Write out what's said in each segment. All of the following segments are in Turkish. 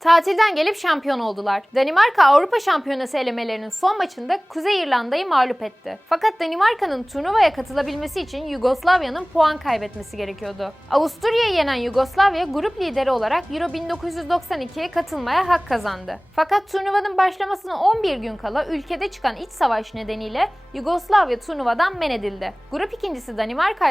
Tatilden gelip şampiyon oldular. Danimarka Avrupa Şampiyonası elemelerinin son maçında Kuzey İrlanda'yı mağlup etti. Fakat Danimarka'nın turnuvaya katılabilmesi için Yugoslavya'nın puan kaybetmesi gerekiyordu. Avusturya'yı yenen Yugoslavya grup lideri olarak Euro 1992'ye katılmaya hak kazandı. Fakat turnuvanın başlamasına 11 gün kala ülkede çıkan iç savaş nedeniyle Yugoslavya turnuvadan men edildi. Grup ikincisi Danimarka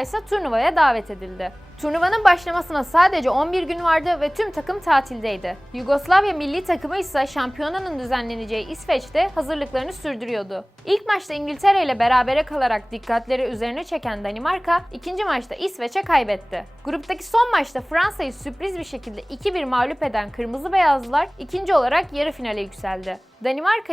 ise turnuvaya davet edildi. Turnuvanın başlamasına sadece 11 gün vardı ve tüm takım tatildeydi. Yugoslavya milli takımı ise şampiyonanın düzenleneceği İsveç'te hazırlıklarını sürdürüyordu. İlk maçta İngiltere ile berabere kalarak dikkatleri üzerine çeken Danimarka, ikinci maçta İsveç'e kaybetti. Gruptaki son maçta Fransa'yı sürpriz bir şekilde 2-1 mağlup eden Kırmızı Beyazlılar ikinci olarak yarı finale yükseldi. Danimarka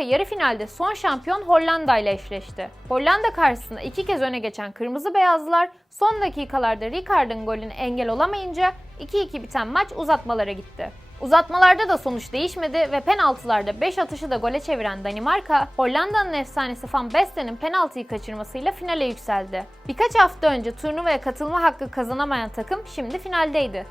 yarı finalde son şampiyon Hollanda ile eşleşti. Hollanda karşısında iki kez öne geçen Kırmızı Beyazlılar son dakikalarda Rijkaard'ın golüne engel olamayınca 2-2 biten maç uzatmalara gitti. Uzatmalarda da sonuç değişmedi ve penaltılarda 5 atışı da gole çeviren Danimarka, Hollanda'nın efsanesi Van Basten'in penaltıyı kaçırmasıyla finale yükseldi. Birkaç hafta önce turnuvaya katılma hakkı kazanamayan takım şimdi finaldeydi.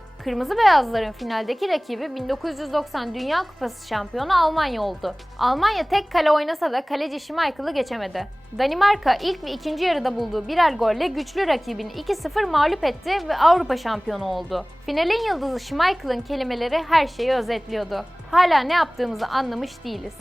Kırmızı Beyazların finaldeki rakibi 1990 Dünya Kupası şampiyonu Almanya oldu. Almanya tek kale oynasa da kaleci Schmeichel'ı geçemedi. Danimarka ilk ve ikinci yarıda bulduğu birer golle güçlü rakibini 2-0 mağlup etti ve Avrupa şampiyonu oldu. Finalin yıldızı Schmeichel'ın kelimeleri her şeyi özetliyordu. Hala ne yaptığımızı anlamış değiliz.